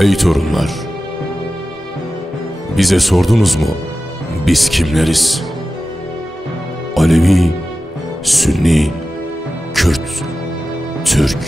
Ey torunlar! Bize sordunuz mu biz kimleriz? Alevi, Sünni, Kürt, Türk,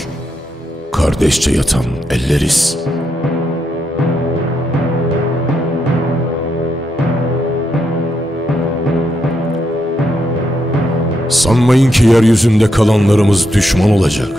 kardeşçe yatan elleriz. Sanmayın ki yeryüzünde kalanlarımız düşman olacak.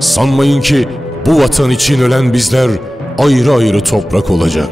Sanmayın ki bu vatan için ölen bizler ayrı ayrı toprak olacak.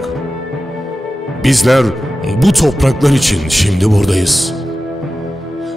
Bizler bu topraklar için şimdi buradayız.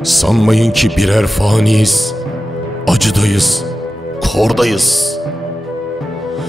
Sanmayın ki birer faniyiz, acıdayız, kordayız.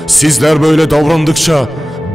Sizler böyle davrandıkça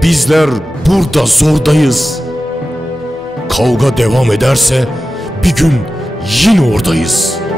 bizler burada zordayız. Kavga devam ederse bir gün yine oradayız.''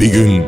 Bir gün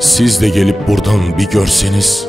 siz de gelip buradan bir görseniz,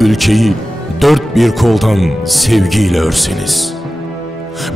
ülkeyi dört bir koldan sevgiyle örseniz,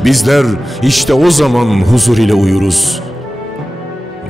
bizler işte o zaman huzur ile uyuruz.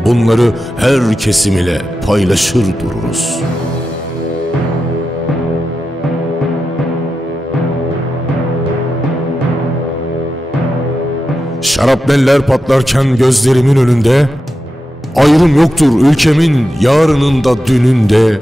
Bunları her kesim ile paylaşır dururuz. Şarapneller patlarken gözlerimin önünde Ayrım yoktur ülkemin yarınında dününde.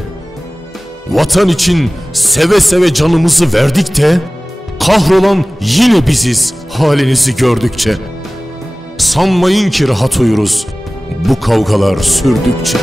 Vatan için seve seve canımızı verdik de kahrolan yine biziz halinizi gördükçe. Sanmayın ki rahat uyuruz bu kavgalar sürdükçe.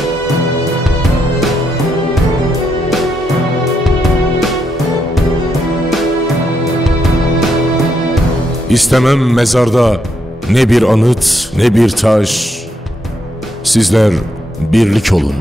İstemem mezarda ne bir anıt ne bir taş Sizler birlik olun.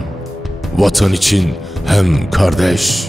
Vatan için hem kardeş.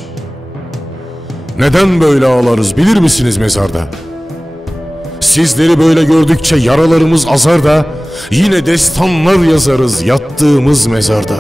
Neden böyle ağlarız bilir misiniz mezarda? Sizleri böyle gördükçe yaralarımız azar da yine destanlar yazarız yattığımız mezarda.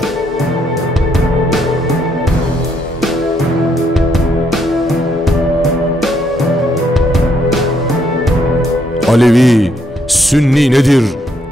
Alevi, Sünni nedir?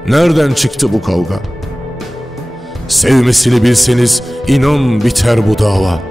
Nereden çıktı bu kavga? Sevmesini bilseniz inan biter bu dava.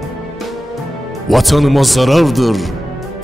Vatanıma zarardır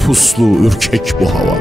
puslu ürkek bu hava.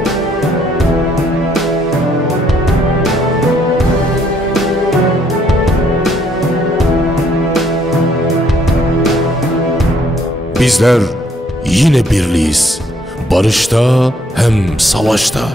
Bizler yine birliyiz. Barışta hem savaşta.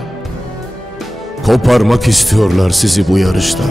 Koparmak istiyorlar sizi bu yarışta.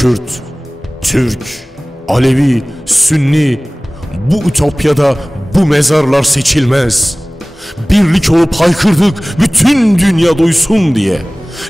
Kürt, Türk, Alevi, Sünni bu ütopyada bu mezarlar seçilmez. Birlik olup haykırdık bütün dünya duysun diye.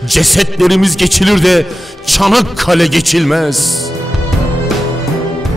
Cesetlerimiz geçilir de Çanakkale geçilmez.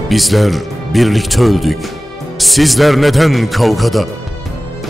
Bizler birlikte öldük. Sizler neden kavgada?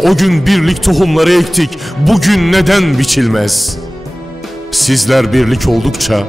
O gün birlik tohumları ektik. Bugün neden biçilmez? Sizler birlik oldukça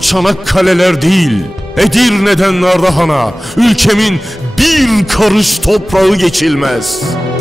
Çanakkaleler değil, Edirne'den Ardahan'a ülkemin bir karış toprağı geçilmez.''